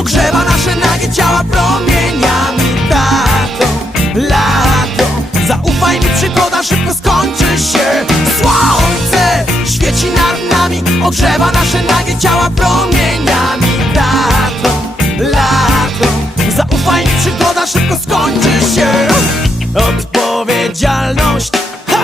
Ogrzewa nasze nagie ciała promieniami. Tato, lato Zaufaj mi, przygoda szybko skończy się. Słońce świeci nad nami. Ogrzewa nasze nagie ciała promieniami. Tato, lato Zaufaj mi, przygoda szybko skończy się. Odpowiedzialność ha!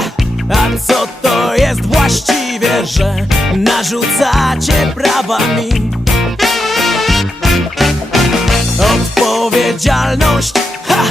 A co to jest właściwie, że narzucacie prawa Odpowiedzialność. Ha!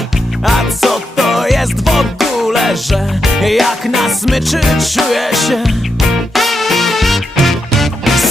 A co to jest w ogóle, że jak na smyczy czuję się?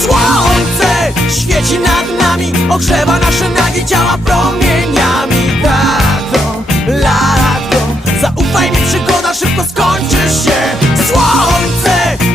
Słońce świeci nad nami Ogrzewa nasze nagie ciała promieniami. Tato, lato Zaufaj mi, przygoda szybko skończy